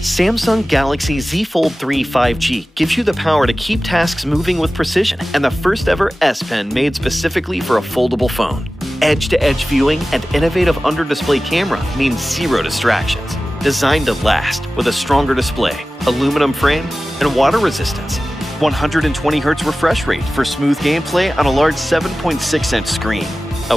Samsung Galaxy Z Fold 3 5G gives you the power to keep tasks moving with precision and the first ever S Pen made specifically for a foldable phone. Edge to edge viewing and innovative under display camera means zero distractions. Designed to last with a stronger display, aluminum frame, and water resistance. 120Hz refresh rate for smooth gameplay on a large 7.6 inch screen. A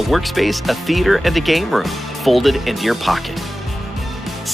workspace, a theater, and a game room folded into your pocket.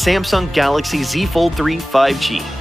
Samsung Galaxy Z Fold 3 5G